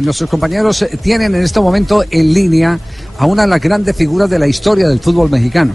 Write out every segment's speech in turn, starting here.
Nuestros compañeros eh, tienen en este momento en línea a una de las grandes figuras de la historia del fútbol mexicano,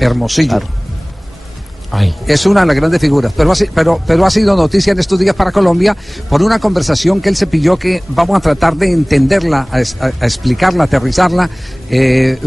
Hermosillo. Es una de las grandes figuras, pero ha, pero, pero ha sido noticia en estos días para Colombia por una conversación que él se pilló que vamos a tratar de entenderla, a, a- explicarla, aterrizarla eh,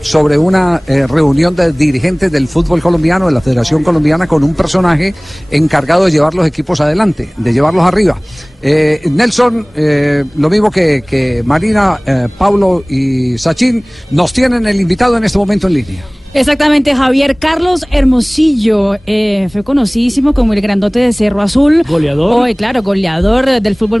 sobre una eh, reunión de dirigentes del fútbol colombiano, de la Federación Colombiana, con un personaje encargado de llevar los equipos adelante, de llevarlos arriba. Eh, Nelson, eh, lo mismo que, que Marina, Pablo y Sachin, nos tienen el invitado en este momento en línea. Exactamente, Javier Carlos Hermosillo eh, fue conocidísimo como el grandote de Cerro Azul. Goleador. Hoy, claro, goleador del fútbol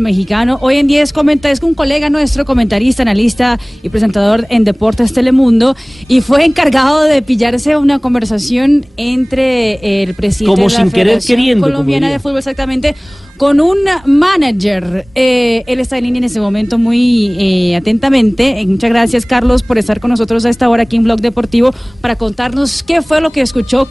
mexicano. Hoy en día es, comenta, es un colega nuestro, comentarista, analista y presentador en Deportes Telemundo. Y fue encargado de pillarse una conversación entre el presidente Como de la sin querer Federación queriendo, como Colombiana de Fútbol, exactamente, con un manager. Eh, él está en línea en este momento muy eh, atentamente. Eh, muchas gracias, Carlos, por estar con nosotros a esta hora aquí en Blog Deportivo para contarnos qué fue lo que escuchó,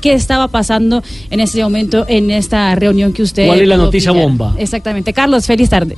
qué estaba pasando en este momento en esta reunión que usted. ¿Cuál es la noticia pillar. bomba? Exactamente. Carlos, feliz tarde.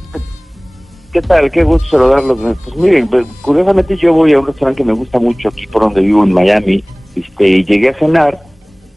¿Qué tal? Qué gusto saludarlos. Pues miren, pues, curiosamente yo voy a un restaurante que me gusta mucho aquí por donde vivo en Miami. Este, y llegué a cenar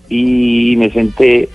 y me senté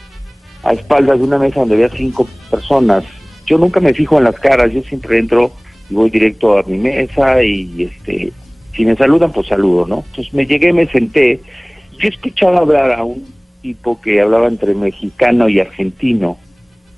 a espaldas de una mesa donde había cinco personas. Yo nunca me fijo en las caras, yo siempre entro y voy directo a mi mesa y este, si me saludan, pues saludo, ¿no? Entonces me llegué, me senté. Yo escuchaba hablar a un tipo que hablaba entre mexicano y argentino.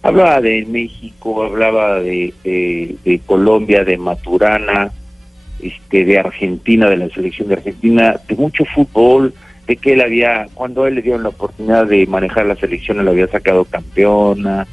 Hablaba de México, hablaba de, Colombia, de Maturana, este, de Argentina, de la selección de Argentina, de mucho fútbol, de que él había, cuando él le dieron la oportunidad de manejar la selección, él había sacado campeona.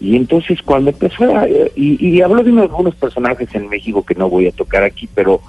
Y entonces cuando empezó, a- y, y habló de unos, algunos personajes en México que no voy a tocar aquí, pero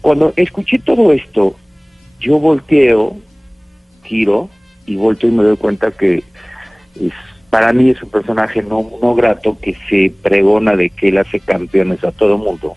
cuando escuché todo esto, yo volteo, giro y volteo y me doy cuenta que es, para mí es un personaje no, no grato que se pregona de que él hace campeones a todo mundo.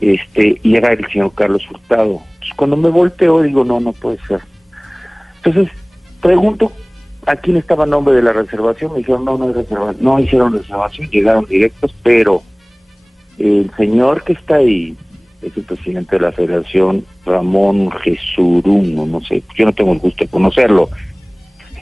Este, y era el señor Carlos Hurtado. Entonces, cuando me volteo digo, no, no puede ser. Entonces, pregunto a quién estaba el nombre de la reservación, me dijeron, no, no hay reservación, no hicieron reservación, llegaron directos, pero el señor que está ahí es el presidente de la federación, Ramón Jesuruno, no sé, yo no tengo el gusto de conocerlo.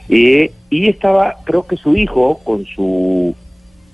Eh, y estaba, creo que su hijo con su,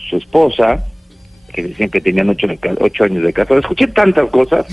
su esposa, que decían que tenían ocho, ocho años de casado. Escuché tantas cosas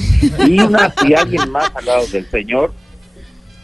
y, una, y alguien más al lado del señor,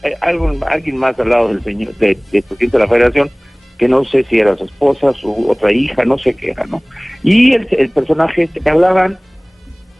eh, algo, alguien más al lado del señor, de- del presidente de la federación, que no sé si era su esposa, su otra hija, no sé qué era, ¿no? Y el, el personaje este que hablaban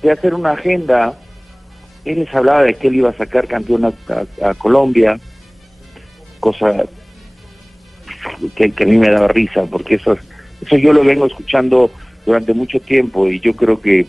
de hacer una agenda, él les hablaba de que él iba a sacar campeón a, a- a Colombia, cosa que, que a mí me daba risa, porque eso, eso yo lo vengo escuchando durante mucho tiempo y yo creo que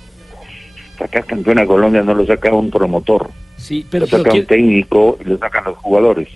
sacar campeón a Colombia no lo saca un promotor, Sí, pero, lo pero saca un ¿quién- técnico y lo sacan los jugadores.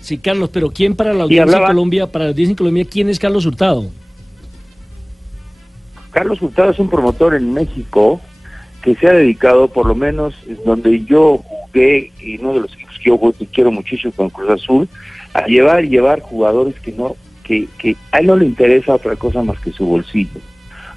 sí, Carlos, pero ¿quién para la audiencia hablaba- en Colombia, para la audiencia en Colombia, quién es Carlos Hurtado? Carlos Hurtado es un promotor en México que se ha dedicado, por lo menos en donde yo jugué, y uno de los equipos que yo jugué, que quiero muchísimo con Cruz Azul, a llevar y llevar jugadores que no, que, que a él no le interesa otra cosa más que su bolsillo.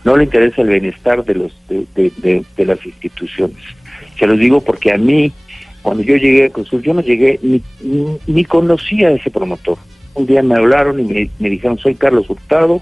No le interesa el bienestar de los de, de- las instituciones. Se los digo porque a mí, cuando yo llegué a Cruz Azul, yo no llegué ni, ni, ni conocía a ese promotor. Un día me hablaron y me, me dijeron, soy Carlos Hurtado,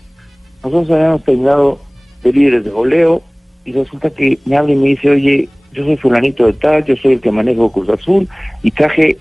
nosotros habíamos terminado de líderes de goleo y resulta que me habla y me dice, oye, yo soy fulanito de tal, yo soy el que manejo Cruz Azul y traje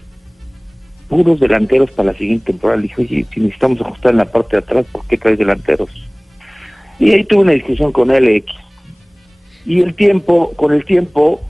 puros delanteros para la siguiente temporada. Le dije, oye, si necesitamos ajustar en la parte de atrás, ¿por qué traes delanteros? Y ahí tuve una discusión con él, X. Y el tiempo, con el tiempo,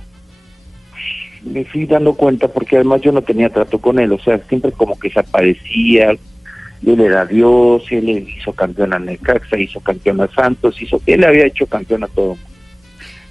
me fui dando cuenta porque además yo no tenía trato con él, o sea, siempre como que se aparecía, él era Dios, él hizo campeón a Necaxa, hizo campeón a Santos, hizo, él había hecho campeón a todo.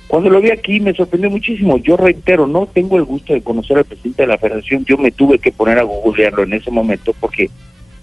Cuando lo vi aquí me sorprendió muchísimo. Yo reitero, no tengo el gusto de conocer al presidente de la federación. Yo me tuve que poner a googlearlo en ese momento porque,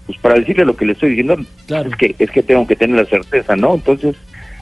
pues para decirle lo que le estoy diciendo, es que es que tengo que tener la certeza, ¿no? Entonces,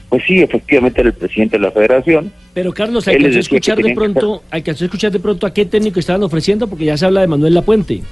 pues sí, efectivamente era el presidente de la federación. Pero Carlos, decía que escuchar de que pronto, que escuchar de pronto a qué técnico estaban ofreciendo, porque ya se habla de Manuel Lapuente.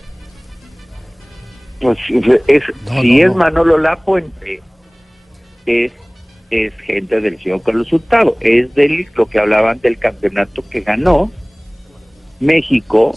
Pues es, si es Manolo Lapuente, es, es gente del señor Carlos Hurtado. Es de lo que hablaban del campeonato que ganó México.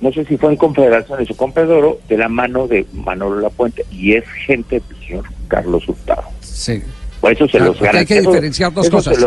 No sé si fue en Confederaciones o con Pedro, de la mano de Manolo Lapuente. Y es gente del señor Carlos Hurtado. Sí. Por eso se Claro, los porque hay garantizo. que diferenciar dos cosas.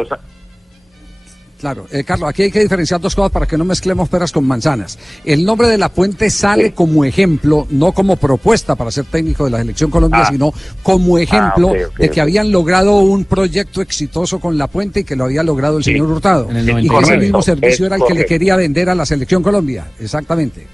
Claro, eh, Carlos, aquí hay que diferenciar dos cosas para que no mezclemos peras con manzanas. El nombre de la Puente sale como ejemplo, no como propuesta para ser técnico de la selección Colombia, Ah. sino como ejemplo ok, ok, de que habían logrado un proyecto exitoso con la Puente y que lo había logrado el Sí. señor Hurtado. En el y que ese 99. mismo servicio Es era el que le quería vender a la selección Colombia. Exactamente.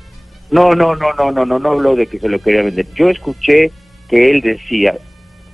No, no, no, no, no, no, no hablo de que se lo quería vender. Yo escuché que él decía,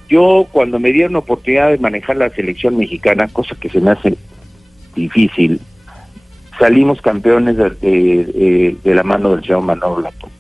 yo cuando me dieron oportunidad de manejar la selección mexicana, cosa que se me hace difícil, salimos campeones de, de- de- de la mano del señor Manolo Lapuente.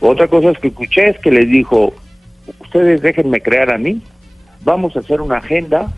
Otra cosa es que escuché es que les dijo, ustedes déjenme crear a mí, vamos a hacer una agenda.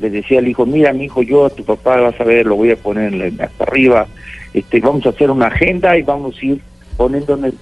Les decía al hijo, mira mi hijo, yo a tu papá vas a ver, lo voy a poner en la- hasta arriba, este, vamos a hacer una agenda y vamos a ir poniéndole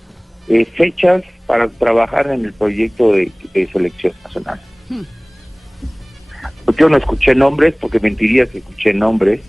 eh, fechas para trabajar en el proyecto de, de selección nacional. Pues yo no escuché nombres porque mentiría que escuché nombres,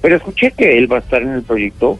pero escuché que él va a estar en el proyecto,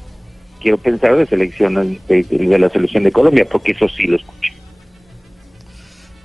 quiero pensar, de selección de, de- la selección de Colombia, porque eso sí lo escuché.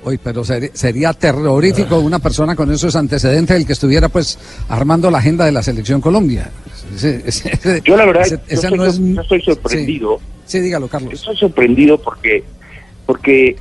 Hoy, pero seri- sería terrorífico una persona con esos antecedentes el que estuviera pues armando la agenda de la selección Colombia. Ese- ese- Yo la verdad, ese- yo, estoy, no es- yo estoy sorprendido. Sí, sí, dígalo, Carlos. Estoy sorprendido porque, porque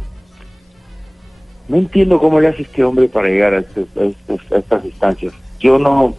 no entiendo cómo le hace este hombre para llegar a, este- a estos- a estas instancias. Yo no,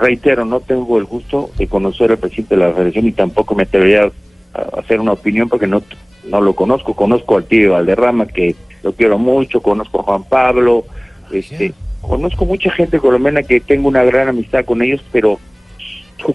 reitero, no tengo el gusto de conocer al presidente de la federación y tampoco me atrevería a hacer una opinión porque no, no lo conozco. Conozco al tío Valderrama, que lo quiero mucho, conozco a Juan Pablo, este, conozco mucha gente colombiana que tengo una gran amistad con ellos, pero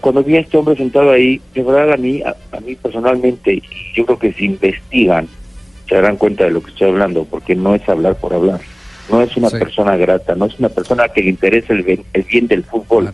cuando vi a este hombre sentado ahí, de verdad a mí, a, a mí personalmente, yo creo que si investigan, se darán cuenta de lo que estoy hablando, porque no es hablar por hablar. No es una Sí. persona grata, no es una persona que le interese el bien, el bien del fútbol.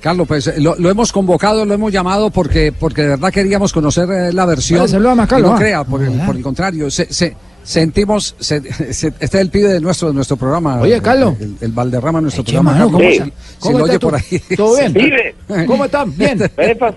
Carlos, pues eh, lo, lo hemos convocado, lo hemos llamado porque porque de verdad queríamos conocer eh, la versión. Vale, saluda más, Y Carlos, no ah. crea, por el, por el contrario, se, se- sentimos, se- se- este es el pibe de nuestro, de nuestro programa. Oye, Carlos. El, el Valderrama, de nuestro programa. mano, ¿cómo si cómo lo oye tú? por ahí. ¿Todo bien? Vive. ¿Cómo están? Bien. ¿Qué pasó?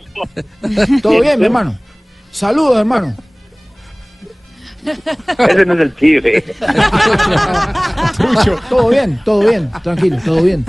¿Todo bien, mi hermano? Saludos, hermano. Ese no es el tigre. Todo bien, todo bien. Tranquilo, todo bien.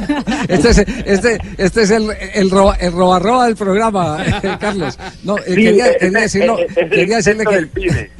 Este es, este, este es el, el, roba, el roba roba del programa, eh, Carlos. No, eh, Sí, quería, decirlo, es quería decirle que del pibe.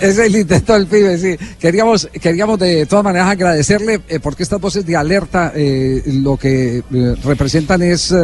es el intento del pibe, sí. Queríamos, queríamos de todas maneras agradecerle eh, porque estas voces de alerta eh, lo que eh, representan es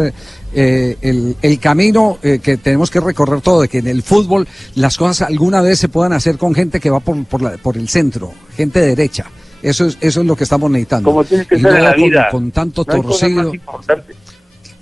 eh, el, el camino eh, que tenemos que recorrer todo, de que en el fútbol las cosas alguna vez se puedan hacer con gente que va por, por, la- por el centro, gente derecha. Eso es, eso es lo que estamos necesitando. Como tiene que Y ser en no la con- vida. Con, tanto No torcido.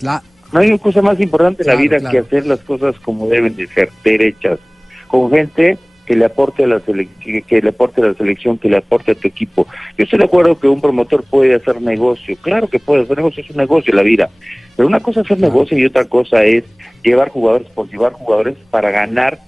La- No hay cosa más importante en la vida claro. que hacer las cosas como deben de ser, derechas, con gente que le aporte a la sele- que, le aporte a la selección, que le aporte a tu equipo. Yo estoy de acuerdo que un promotor puede hacer negocio, claro que puede hacer negocio, es un negocio la vida, pero una cosa es hacer negocio y otra cosa es llevar jugadores por llevar jugadores para ganar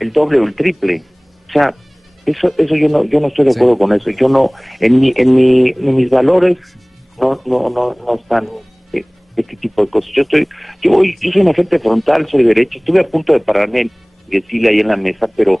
el doble o el triple. O sea, eso eso yo no yo no estoy de acuerdo con eso. Yo no en mi en mi en mis valores no no no no están este tipo de cosas. Yo estoy, yo voy, yo soy una gente frontal, soy derecho, estuve a punto de pararme y decirle ahí en la mesa, pero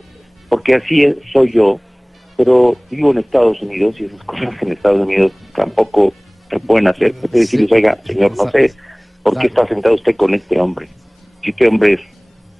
porque así es, soy yo, pero vivo en Estados Unidos y esas cosas en Estados Unidos tampoco se pueden hacer. Es decirles, oiga, señor, no sé por qué está sentado usted con este hombre. Si este hombre es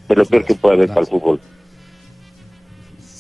de lo peor que puede haber para el fútbol.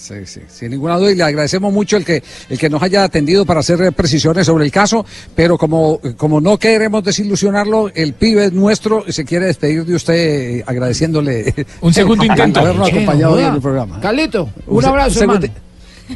Sí, sí, sin ninguna duda y le agradecemos mucho el que el que nos haya atendido para hacer precisiones sobre el caso, pero como como no queremos desilusionarlo, el pibe nuestro se quiere despedir de usted eh, agradeciéndole Un segundo el intento. habernos acompañado hoy en el programa. Carlito, Un un abrazo, un segundo- hermano.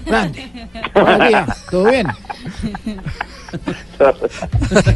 Grande. ¿todo bien?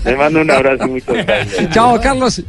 Le mando un abrazo y muchas gracias. Chao, Carlos.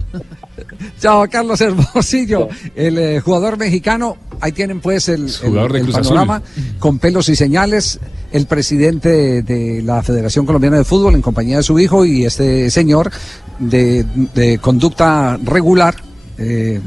Chao, Carlos Hermosillo, el eh, jugador mexicano. Ahí tienen pues el, el- Jugador de el Cruz panorama con pelos y señales. El presidente de la Federación Colombiana de Fútbol en compañía de su hijo y este señor de, de conducta regular eh,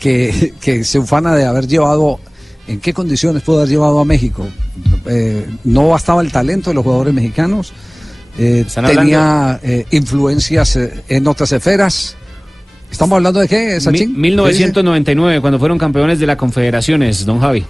que, que se ufana de haber llevado. ¿En qué condiciones pudo haber llevado a México? Eh, no bastaba el talento de los jugadores mexicanos. eh, tenía eh, influencias eh, en otras esferas. ¿Estamos hablando de qué, Sachin? 1999, cuando fueron campeones de la Confederaciones, don Javi.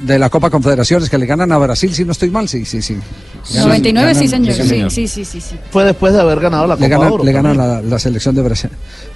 De la Copa Confederaciones que le ganan a Brasil, si no estoy mal, sí, sí, sí. Ganan- 99, sí, ganan- señor. Sí, sí, sí, sí, sí. Fue después de haber ganado la Le Copa ganan, Oro. le ganan la, la selección de Brasil.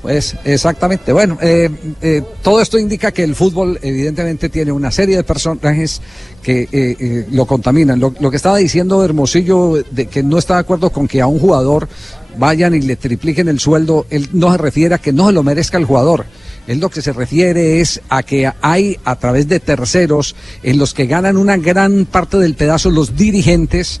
Pues exactamente. Bueno, eh, eh, todo esto indica que el fútbol evidentemente tiene una serie de personajes que eh, eh, lo contaminan. Lo, lo que estaba diciendo Hermosillo, de que no está de acuerdo con que a un jugador vayan y le tripliquen el sueldo, él no se refiere a que no se lo merezca el jugador. Él lo que se refiere es a que hay a través de terceros en los que ganan una gran parte del pedazo los dirigentes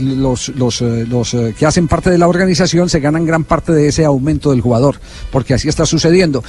los, los, eh, los eh, que hacen parte de la organización se ganan gran parte de ese aumento del jugador, porque así está sucediendo.